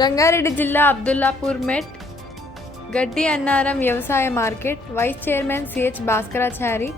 రంగారెడ్డి జిల్లా అబ్దుల్లాపూర్ మెట్ గడ్డి అన్నారం వ్యవసాయ market vice chairman CH Bhaskarachari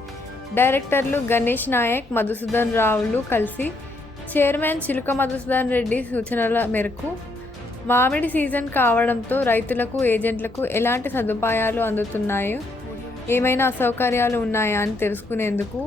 డైరెక్టర్లు గణేష్ నాయక్ మధుసూదన్ రావులు కలిసి చైర్మన్ చిలుక మధుసూదన్ రెడ్డి సూచనల మేరకు మామిడి సీజన్ కావడంతో రైతులకు ఏజెంట్లకు ఎలాంటి సదుపాయాలు అందుతున్నాయో ఏమైనా అసౌకర్యాలు ఉన్నాయా అని తెలుసుకునేందుకు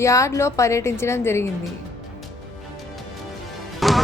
యార్డ్లో పర్యటించడం జరిగింది.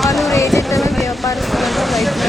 పలువురు ఏజెంట్లను व्यापारस्थांना वाईट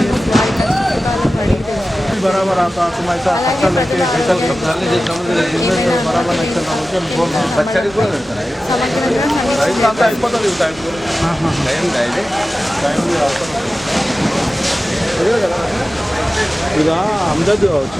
बराबर आता तुम्हाला आता लेके डिटेल करताने जे समजले बिझनेस बराबर नाही करणार म्हणजे बोल बच्चारी बोल समजलं आता इपत दिवस टाइम हां हां टाइम राहिले टाइम राहतो ಈಗ ಅಹಮದಾಬಾದ್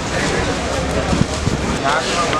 ಯಾಕೆ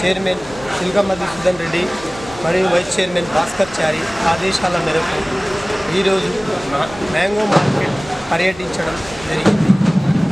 చైర్మన్ సిల్క మధుసూదన్ రెడ్డి మరియు వైస్ చైర్మన్ భాస్కర్ చారి ఆదేశాల మేరకు ఈరోజు మ్యాంగో మార్కెట్ పర్యటించడం జరిగింది.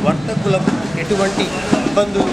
వర్తకులకు ఎటువంటి ఇబ్బందులు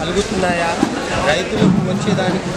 కలుగుతున్నాయా? రైతులకు వచ్చేదానికి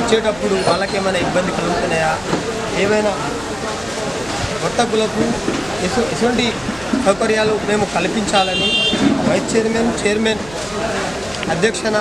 ఇచ్చేటప్పుడు వాళ్ళకేమైనా ఇబ్బంది కలుగుతున్నాయా? ఏమైనా వర్తకులకు ఎటువంటి సౌకర్యాలు మేము కల్పించాలని వైస్ చైర్మన్ చైర్మన్ అధ్యక్షన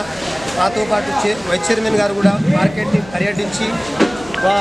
మాతో పాటు చే వైస్ చైర్మన్ గారు కూడా మార్కెట్ని పర్యటించి వా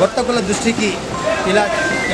వర్తకుల దృష్టికి ఇలా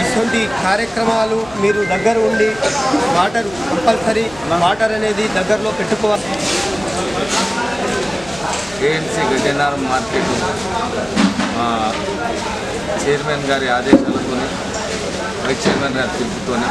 ఇటువంటి కార్యక్రమాలు మీరు దగ్గర ఉండి వాటర్ కంపల్సరీ వాటర్ అనేది దగ్గరలో పెట్టుకోవాలి. ఏఎన్సీ గడ్డెనారం మార్కెట్ చైర్మన్ గారి ఆదేశాలతోనే వైస్ చైర్మన్ గారి పిలుపుతోనే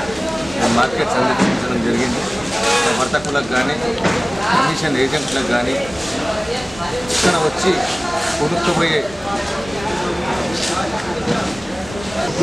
మార్కెట్ సందర్శించడం జరిగింది. వర్తకులకు కానీ కమిషన్ ఏజెంట్లకు కానీ ఇక్కడ వచ్చి కొనుక్కుపోయే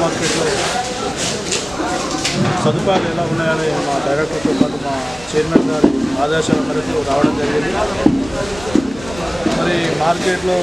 మార్కెట్లో సదుపాయాలు ఎలా ఉన్నాయని మా డైరెక్టర్తో పాటు మా చైర్మన్ గారి ఆదేశాల మేరకు రావడం జరిగింది. మరి మార్కెట్లో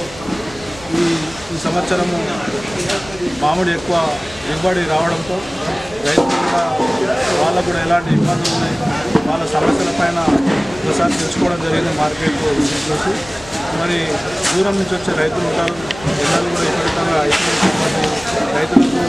ఈ ఈ సంవత్సరము మామిడి ఎక్కువ దిగుబడి రావడంతో రైతులు కూడా వాళ్ళకు కూడా ఎలాంటి ఇబ్బందులు ఉన్నాయి వాళ్ళ సమస్యల పైన ఒకసారి తెలుసుకోవడం జరిగింది మార్కెట్ చూసి మరి దూరం నుంచి వచ్చే రైతులు ఉంటారు జనాలు కూడా విపరీతంగా రైతులకు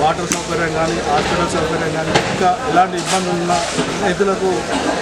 వాటర్ సౌకర్యం కానీ హాస్పిటల్ సౌకర్యం కానీ ఇంకా ఎలాంటి ఇబ్బందులు ఉన్నా రైతులకు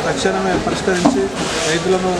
తక్షణమే పరిష్కరించి రైతులను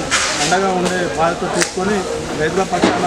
అండగా ఉండే బాధ్యత తీసుకొని రైతుల పక్షాన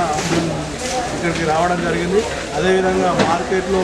ఇక్కడికి రావడం జరిగింది. అదేవిధంగా మార్కెట్లో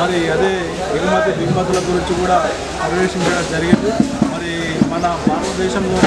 మరి అదే ఎగుమతి దిగుమతుల గురించి కూడా పర్యవేక్షించడం జరిగింది. మరి మన భారతదేశంలో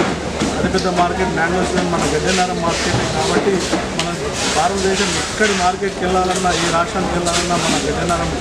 అతిపెద్ద మార్కెట్ మ్యాంగోస్ మన గడ్డెనారం మార్కెట్ కాబట్టి మన భారతదేశం ఎక్కడి మార్కెట్కి వెళ్ళాలన్నా ఏ రాష్ట్రానికి వెళ్ళాలన్నా మన గడ్డెనారం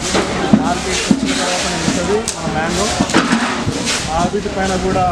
మార్కెట్ వచ్చిన తర్వాత ఉంటుంది మన మ్యాంగో. ఆ వీటిపైన కూడా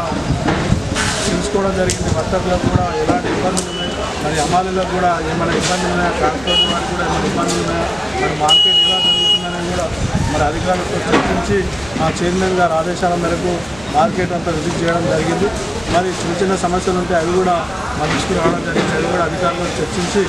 తెలుసుకోవడం జరిగింది. వర్తకులకు కూడా ఎలాంటి ఇబ్బందులు మరి అమ్మాయిలకు కూడా ఏమైనా ఇబ్బంది ఉన్నాయా? ట్రాన్స్పోర్ట్ వారికి కూడా ఏమైనా ఇబ్బంది ఉన్నాయా? మరి మార్కెట్ ఎలా జరుగుతుందని కూడా మరి అధికారులతో చర్చించి మా చైర్మన్ గారి ఆదేశాల మేరకు మార్కెట్ అంతా విజిట్ చేయడం జరిగింది. మరి చిన్న చిన్న సమస్యలు ఉంటే అవి కూడా మా దృష్టికి రావడం జరిగింది. అవి కూడా అధికారులతో చర్చించి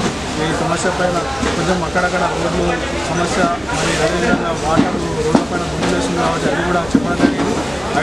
ఈ సమస్య పైన కొంచెం అక్కడక్కడ రోడ్లు సమస్య మరి అదేవిధంగా వాటర్ రోడ్ల పైన గుండెలు వేస్తుంది కాబట్టి అవి కూడా చెప్పడం జరిగింది.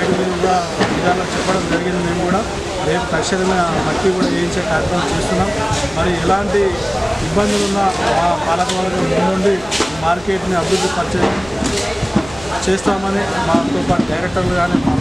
ఐదు మీద కూడా విధాలు చెప్పడం జరిగింది మేము కూడా. రేపు తక్షణమే ఆ మట్టి కూడా వేయించే కార్యక్రమం చేస్తున్నాం. మరి ఎలాంటి ఇబ్బందులు ఉన్నా మా పాలకవర్గం ముందుండి మార్కెట్ని అభివృద్ధి పరిచే చేస్తామని మాతో పాటు డైరెక్టర్లు కానీ మా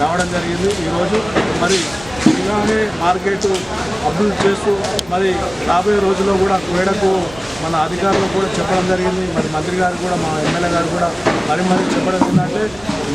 రావడం జరిగింది ఈరోజు. మరి ఇలానే మార్కెట్ అభివృద్ధి చేస్తూ మరి రాబోయే రోజుల్లో కూడా క్రీడకు మన అధికారులకు కూడా చెప్పడం జరిగింది. మరి మంత్రి గారు కూడా మా ఎమ్మెల్యే గారు కూడా మరి మరి చెప్పడం ఏంటంటే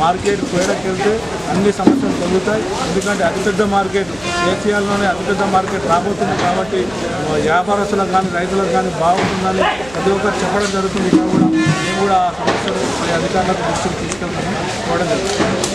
మార్కెట్ క్రీడకి వెళ్తే అన్ని సమస్యలు తొలుగుతాయి. ఎందుకంటే అతిపెద్ద మార్కెట్ ఏసీఆర్లోనే అతిపెద్ద మార్కెట్ రాబోతుంది కాబట్టి వ్యాపారస్తులకు కానీ రైతులకు కానీ బాగుంటుందని ప్రతి ఒక్కరు చెప్పడం జరుగుతుంది. ఇక్కడ కూడా మేము కూడా ఆ సమస్యలు మరి అధికారులకు దృష్టికి తీసుకెళ్తాము చూడడం జరుగుతుంది.